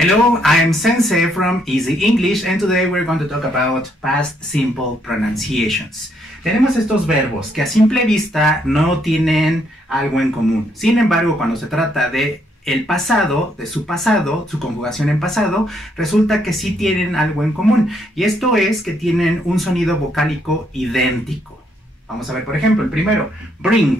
Hello, I'm Sensei from Easy English and today we're going to talk about past simple pronunciations. Tenemos estos verbos que a simple vista no tienen algo en común. Sin embargo, cuando se trata de el pasado, de su pasado, su conjugación en pasado, resulta que sí tienen algo en común. Y esto es que tienen un sonido vocálico idéntico. Vamos a ver, por ejemplo, el primero, bring,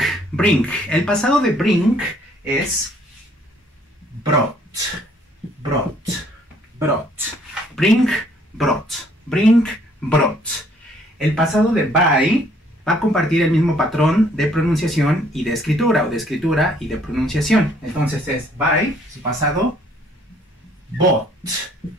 bring. El pasado de bring es brought brought, brought. Bring, brought. Bring, brought. El pasado de buy va a compartir el mismo patrón de pronunciación y de escritura, o de escritura y de pronunciación. Entonces es buy, su pasado, bought,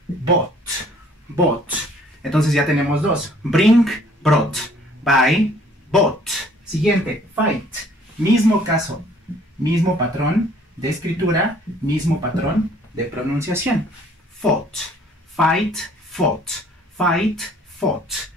bought, bought. Entonces ya tenemos dos. Bring, brought. Buy, bought. Siguiente, fight. Mismo caso, mismo patrón de escritura, mismo patrón de pronunciación. Fought, fight, fought, fight, fought.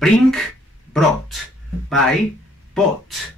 Bring, brought, buy, bought,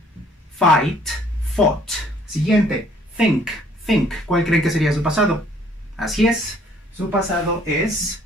fight, fought. Siguiente, think, think. ¿Cuál creen que sería su pasado? Así es, su pasado es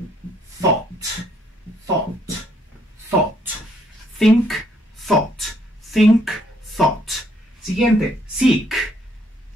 thought, thought, thought. Think, thought, think, thought. Siguiente, seek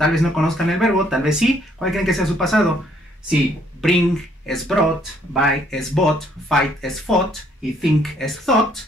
Tal vez no conozcan el verbo, tal vez sí. ¿Cuál creen que sea su pasado? Si bring es brought, buy es bought, fight es fought y think es thought,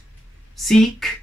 seek,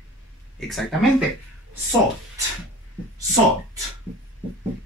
exactamente, sought, sought,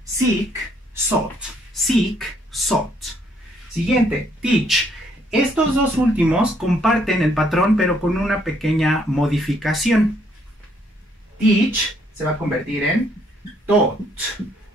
seek, sought, seek, sought. Siguiente, teach. Estos dos últimos comparten el patrón pero con una pequeña modificación. Teach se va a convertir en taught.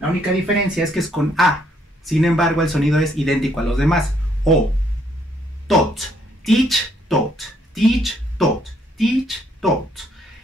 La única diferencia es que es con A. Sin embargo, el sonido es idéntico a los demás. O. Tot. Teach, tot. Teach, tot. Teach, tot.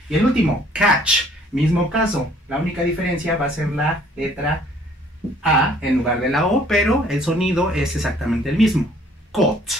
Y el último, catch. Mismo caso. La única diferencia va a ser la letra A en lugar de la O, pero el sonido es exactamente el mismo. Caught.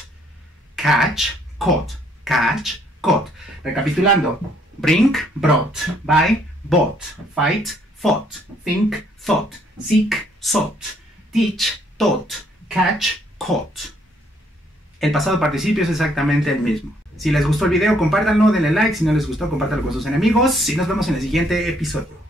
Catch, caught. Catch, caught. Recapitulando. Bring, brought. Buy, bought. Fight, fought. Think, thought seek, sought, teach, taught, catch, caught. El pasado participio es exactamente el mismo. Si les gustó el video, compártanlo, denle like. Si no les gustó, compártanlo con sus enemigos. Y nos vemos en el siguiente episodio.